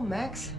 Max.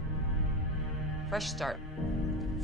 Fresh start.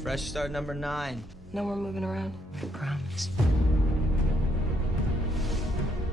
Fresh start number nine. No more moving around. I promise.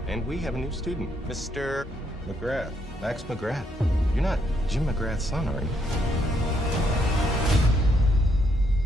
And we have a new student, Mr. McGrath. Max McGrath. You're not Jim McGrath's son, are you?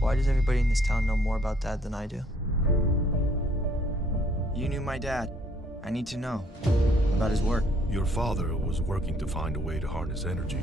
Why does everybody in this town know more about Dad than I do? You knew my dad. I need to know about his work. Your father was working to find a way to harness energy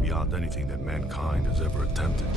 beyond anything that mankind has ever attempted.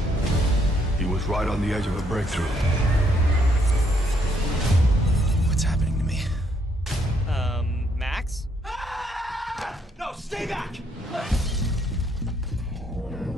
He was right on the edge of a breakthrough. What's happening to me? Um, Max? No, stay back!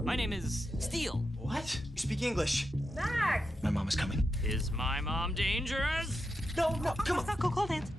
My name is Steel. What? You speak English. Max! My mom is coming. Is my mom dangerous? No, no, come on. Go cold hands.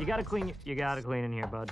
You gotta clean. You gotta clean in here, bud.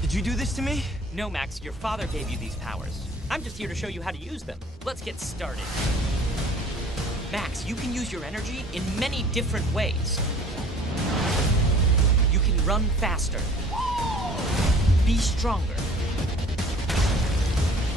Did you do this to me? No, Max. Your father gave you these powers. I'm just here to show you how to use them. Let's get started. Max, you can use your energy in many different ways. You can run faster. Be stronger.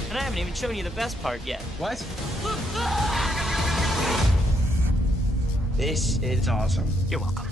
And I haven't even shown you the best part yet. What? This is awesome. You're welcome.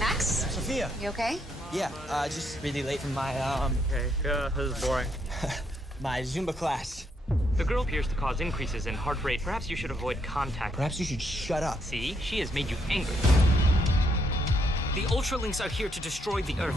Max, Sofia. you okay? Yeah, uh, just really late from my, um, Okay, yeah, this is boring. my Zumba class. The girl appears to cause increases in heart rate. Perhaps you should avoid contact. Perhaps you should shut up. See, she has made you angry. The Ultralinks are here to destroy the Earth.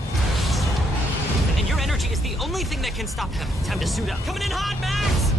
And your energy is the only thing that can stop them. Time to suit up. Coming in hot, Max!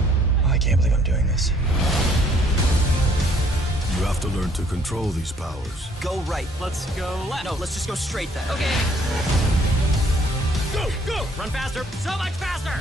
Oh, I can't believe I'm doing this. You have to learn to control these powers. Go right. Let's go left. No, let's just go straight then. Okay. Go, go! Run faster. So much faster!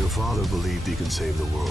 Your father believed he can save the world.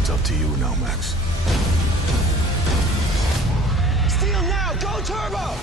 It's up to you now, Max. Steel now! Go turbo!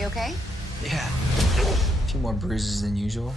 You okay? Yeah. A few more bruises than usual.